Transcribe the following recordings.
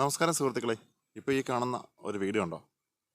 നമസ്കാരം സുഹൃത്തുക്കളെ. ഇപ്പോൾ ഈ കാണുന്ന ഒരു വീഡിയോ ഉണ്ടോ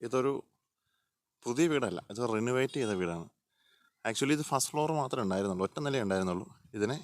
ഇതൊരു പുതിയ വീടല്ല. ഇത് റിനോവേറ്റ് ചെയ്ത വീടാണ്. ആക്ച്വലി ഇത് ഫസ്റ്റ് ഫ്ലോർ മാത്രമേ ഉണ്ടായിരുന്നുള്ളൂ. ഒറ്റ നിലയേ ഉണ്ടായിരുന്നുള്ളൂ. ഇതിനെ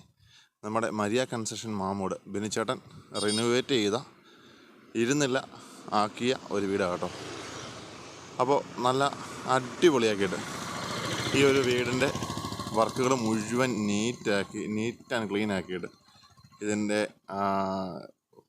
നമ്മുടെ മരിയ കൺസ്ട്രക്ഷൻ മാമോട് ബിനിച്ചേട്ടൻ റിനോവേറ്റ് ചെയ്ത ഇരുന്നില്ല ആക്കിയ ഒരു വീടാണ് കേട്ടോ. അപ്പോൾ നല്ല അടിപൊളിയാക്കിയിട്ട് ഈ ഒരു വീടിന്റെ വർക്കുകൾ മുഴുവൻ നീറ്റാക്കി നീറ്റ് ആൻഡ് ക്ലീൻ ആക്കിയിട്ട് ഇതിന്റെ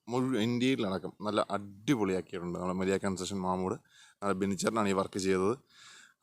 മുഴുവൻ ഇന്ത്യയിലടക്കം നല്ല അടിപൊളിയാക്കിയിട്ടുണ്ട് നമ്മുടെ മരിയ കൺസ്ട്രക്ഷൻ മാമൂട്. നല്ല ബെനിച്ചറിനാണ് ഈ വർക്ക് ചെയ്തത്.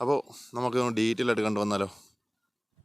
അപ്പോൾ നമുക്ക് ഡീറ്റെയിൽ ആയിട്ട് കണ്ടുവന്നാലോ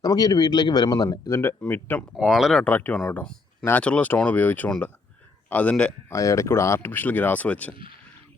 നമുക്ക് ഈ ഒരു വീട്ടിലേക്ക് വരുമ്പോൾ തന്നെ ഇതിന്റെ മിറ്റം വളരെ അട്രാക്റ്റീവ് ആണ് കേട്ടോ. നാച്ചുറൽ സ്റ്റോൺ ഉപയോഗിച്ചുകൊണ്ട് അതിന്റെ ഇടയ്ക്കൂടെ ആർട്ടിഫിഷ്യൽ ഗ്രാസ് വെച്ച്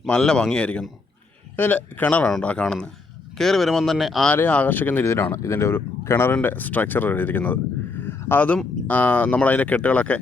നല്ല ഭംഗിയായിരിക്കുന്നു. ഇതിന്റെ കിണറാണ് കേട്ടോ കാണുന്നത്. കയറി വരുമ്പം തന്നെ ആരെയും ആകർഷിക്കുന്ന രീതിയിലാണ് ഇതിന്റെ ഒരു കിണറിന്റെ സ്ട്രക്ചർ എഴുതിയിരിക്കുന്നത് അതും നമ്മളതിന്റെ കെട്ടുകളൊക്കെ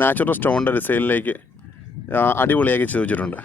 നാച്ചുറൽ സ്റ്റോണിന്റെ ഡിസൈനിലേക്ക് ആ, ചെയ്ത് വെച്ചിട്ടുണ്ട്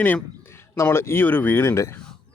ഇനിയും നമ്മൾ ഈ ഒരു വീടിന്റെ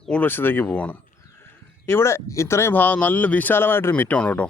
ഉൾവശത്തേക്ക് പോവാണ്. ഇവിടെ ഇത്രയും ഭാഗം നല്ല വിശാലമായിട്ടൊരു മിറ്റമാണ് കേട്ടോ.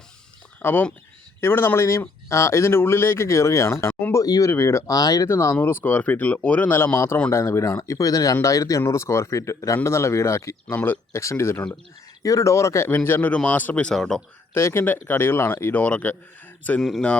അപ്പം ഇവിടെ നമ്മൾ ഇനിയും ഇതിന്റെ ഉള്ളിലേക്ക് കയറുകയാണ്. മുമ്പ് ഈ ഒരു വീട് ആയിരത്തി നാനൂറ് സ്ക്വയർ ഫീറ്റിൽ ഒരു നില മാത്രം ഉണ്ടായിരുന്ന വീടാണ്. ഇപ്പോൾ ഇതിന് രണ്ടായിരത്തി എണ്ണൂറ് സ്ക്വയർ ഫീറ്റ് രണ്ട് നില വീടാക്കി നമ്മൾ എക്സ്റ്റെൻഡ് ചെയ്തിട്ടുണ്ട്. ഈ ഒരു ഡോറൊക്കെ വെഞ്ചറിന്റെ ഒരു മാസ്റ്റർ പീസാണ് കേട്ടോ. തേക്കിന്റെ കടികളിലാണ് ഈ ഡോറൊക്കെ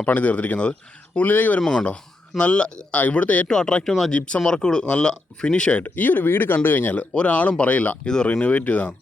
പണി തീർത്തിരിക്കുന്നത് ഉള്ളിലേക്ക് വരുമ്പോൾ കണ്ടോ? നല്ല ഇവിടുത്തെ ഏറ്റവും അട്രാക്റ്റീവ് ആ ജിപ്സം വർക്ക് നല്ല ഫിനിഷ് ആയിട്ട്. ഈ ഒരു വീട് കണ്ടു കഴിഞ്ഞാൽ ഒരാളും പറയില്ല ഇത് റിനോവേറ്റ് ചെയ്തതാണ്.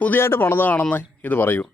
പുതിയതായിട്ട് പണിതാണെന്ന് ഇത് പറയൂ.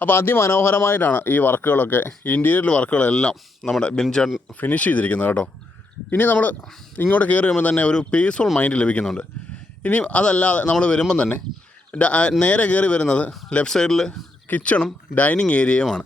അപ്പോൾ അതിമനോഹരമായിട്ടാണ് ഈ വർക്കുകളൊക്കെ ഇന്റീരിയൽ വർക്കുകളെല്ലാം നമ്മുടെ ബെഞ്ചാൻ ഫിനിഷ് ചെയ്തിരിക്കുന്നത് കേട്ടോ. ഇനി നമ്മൾ ഇങ്ങോട്ട് കയറി വരുമ്പോൾ തന്നെ ഒരു പീസ്ഫുൾ മൈൻഡ് ലഭിക്കുന്നുണ്ട്. ഇനി അതല്ലാതെ നമ്മൾ വരുമ്പം തന്നെ നേരെ കയറി വരുന്നത് ലെഫ്റ്റ് സൈഡിൽ കിച്ചണും ഡൈനിങ് ഏരിയയുമാണ്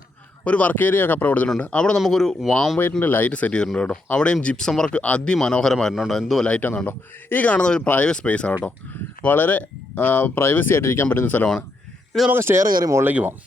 ഒരു വർക്ക് ഏരിയ ഒക്കെ കൊടുത്തിട്ടുണ്ട്. അവിടെ നമുക്കൊരു വാം വൈറ്റിന്റെ ലൈറ്റ് സെറ്റ് ചെയ്തിട്ടുണ്ട് കേട്ടോ. അവിടെയും ജിപ്സം വർക്ക് അതിമനോഹരമായിട്ടുണ്ടോ എന്തോ ലൈറ്റ് ലൈറ്റാണെന്നുണ്ടോ ഈ കാണുന്ന ഒരു പ്രൈവറ്റ് സ്പേസ് ആണ് കേട്ടോ. വളരെ പ്രൈവസി ആയിട്ടിരിക്കാൻ പറ്റുന്ന സ്ഥലമാണ്. ഇനി നമുക്ക് സ്റ്റെയർ കയറി മുകളിലേക്ക് പോകാം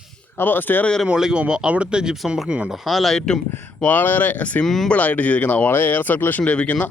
അപ്പോൾ സ്റ്റെയർ കയറി മുകളിലേക്ക് പോകുമ്പോൾ അവിടുത്തെ ജിപ്സം വർക്കും കണ്ടോ. ആ ലൈറ്റും വളരെ സിമ്പിളായിട്ട് ചെയ്തിരിക്കുന്ന വളരെ എയർ സർക്കുലേഷൻ ലഭിക്കുന്ന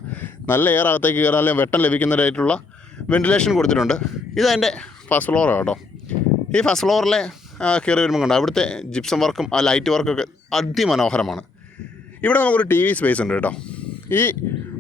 നല്ല എയർ അകത്തേക്ക് കയറാൻ അല്ലെങ്കിൽ വെട്ടം ലഭിക്കുന്നതായിട്ടുള്ള വെന്റിലേഷൻ കൊടുത്തിട്ടുണ്ട്. ഇതതിന്റെ ഫസ്റ്റ് ഫ്ലോറാണ് കേട്ടോ. ഈ ഫസ്റ്റ് ഫ്ലോറിലെ കയറി വരുമ്പോൾ കണ്ടോ? അവിടുത്തെ ജിപ്സം വർക്കും ആ ലൈറ്റ് വർക്കൊക്കെ അതിമനോഹരമാണ്. ഇവിടെ നമുക്കൊരു ടി വി സ്പേസ് ഉണ്ട് കേട്ടോ. ഈ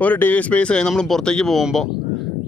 ഒരു ടി വി സ്പേസ് കഴിഞ്ഞ് നമ്മൾ പുറത്തേക്ക് പോകുമ്പോൾ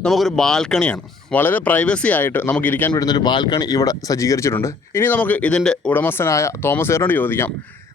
നമുക്കൊരു ബാൽക്കണിയാണ്. വളരെ പ്രൈവസി ആയിട്ട് നമുക്ക് ഇരിക്കാൻ പറ്റുന്നൊരു ബാൽക്കണി ഇവിടെ സജ്ജീകരിച്ചിട്ടുണ്ട്. ഇനി നമുക്ക് ഇതിന്റെ ഉടമസ്ഥനായ തോമസ് ഏറിനോട് ചോദിക്കാം.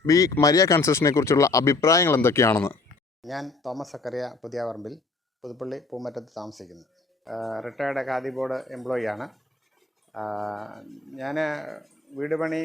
ബി മരിയ കൺസ്ട്രക്ഷനെ കുറിച്ചുള്ള അഭിപ്രായങ്ങൾ എന്തൊക്കെയാണെന്ന്? ഞാൻ തോമസ് സക്കറിയ പുതിയ പറമ്പിൽ പുതുപ്പള്ളി പൂമറ്റത്ത് താമസിക്കുന്നു. റിട്ടയർഡ് ഖാദി ബോർഡ് എംപ്ലോയി ആണ്. ഞാൻ വീട് പണി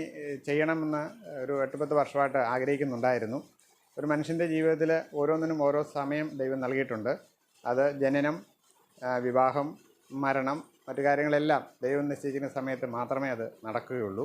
ചെയ്യണമെന്ന് ഒരു എട്ട് പത്ത് വർഷമായിട്ട് ആഗ്രഹിക്കുന്നുണ്ടായിരുന്നു. ഒരു മനുഷ്യന്റെ ജീവിതത്തിൽ ഓരോന്നിനും ഓരോ സമയം ദൈവം നൽകിയിട്ടുണ്ട്. അത് ജനനം വിവാഹം മരണം മറ്റു കാര്യങ്ങളെല്ലാം ദൈവം നിശ്ചയിക്കുന്ന സമയത്ത് മാത്രമേ അത് നടക്കുകയുള്ളൂ.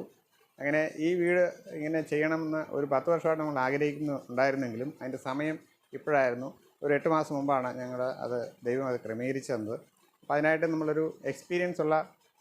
അങ്ങനെ ഈ വീട് ഇങ്ങനെ ചെയ്യണമെന്ന് ഒരു പത്ത് വർഷമായിട്ട് നമ്മൾ ആഗ്രഹിക്കുന്നു ഉണ്ടായിരുന്നെങ്കിലും അതിന്റെ സമയം ഇപ്പോഴായിരുന്നു. ഒരു എട്ട് മാസം മുമ്പാണ് ഞങ്ങൾ അത് ദൈവം അത് ക്രമീകരിച്ചു തന്നത്. അപ്പോൾ അതിനായിട്ട് നമ്മളൊരു എക്സ്പീരിയൻസ് ഉള്ള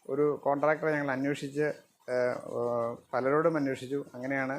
ഒരു കോൺട്രാക്ടറെ ഞങ്ങൾ അന്വേഷിച്ച് പലരോടും അന്വേഷിച്ചു. അങ്ങനെയാണ്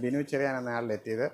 ബിനു ചെറിയാൻ എന്ന ആളിലെത്തിയത്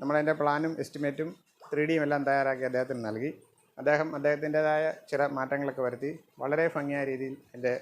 നമ്മളതിന്റെ പ്ലാനും എസ്റ്റിമേറ്റും ത്രീ ഡിയും എല്ലാം തയ്യാറാക്കി അദ്ദേഹത്തിന് നൽകി. അദ്ദേഹം അദ്ദേഹത്തിന്റെതായ ചില മാറ്റങ്ങളൊക്കെ വരുത്തി. വളരെ ഭംഗിയായ രീതിയിൽ എന്റെ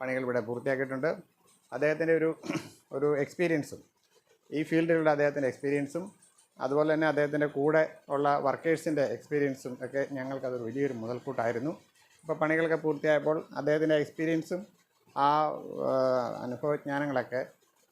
പണികൾ ഇവിടെ പൂർത്തിയാക്കിയിട്ടുണ്ട്. അദ്ദേഹത്തിന്റെ ഒരു ഒരു എക്സ്പീരിയൻസും ഈ ഫീൽഡിലുള്ള അദ്ദേഹത്തിന്റെ എക്സ്പീരിയൻസും അതുപോലെ തന്നെ അദ്ദേഹത്തിന്റെ കൂടെ ഉള്ള വർക്കേഴ്സിന്റെ എക്സ്പീരിയൻസും ഒക്കെ ഞങ്ങൾക്കതൊരു വലിയൊരു മുതൽക്കൂട്ടായിരുന്നു. ഇപ്പോൾ പണികളൊക്കെ പൂർത്തിയായപ്പോൾ അദ്ദേഹത്തിന്റെ എക്സ്പീരിയൻസും ആ അനുഭവജ്ഞാനങ്ങളൊക്കെ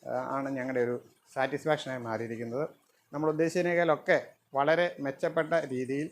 ആണ് ഞങ്ങളുടെ ഒരു സാറ്റിസ്ഫാക്ഷനായി മാറിയിരിക്കുന്നത്. നമ്മൾ ഉദ്ദേശിച്ചതിനേക്കാളൊക്കെ വളരെ മെച്ചപ്പെട്ട രീതിയിൽ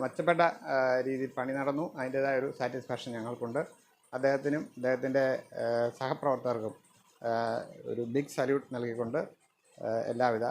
മെച്ചപ്പെട്ട രീതിയിൽ പണി നടന്നു. അതിന്റേതായ ഒരു സാറ്റിസ്ഫാക്ഷൻ ഞങ്ങൾക്കുണ്ട്. അദ്ദേഹത്തിനും അദ്ദേഹത്തിന്റെ സഹപ്രവർത്തകർക്കും ഒരു ബിഗ് സല്യൂട്ട് നൽകിക്കൊണ്ട് എല്ലാവിധ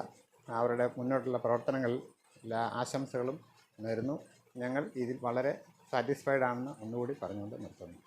അവരുടെ മുന്നോട്ടുള്ള പ്രവർത്തനങ്ങളിൽ എല്ലാ ആശംസകളും നേരുന്നു. ഞങ്ങൾ ഇതിൽ വളരെ സാറ്റിസ്ഫൈഡ് ആണെന്ന് ഒന്നുകൂടി പറഞ്ഞുകൊണ്ട് നിർത്തുന്നു.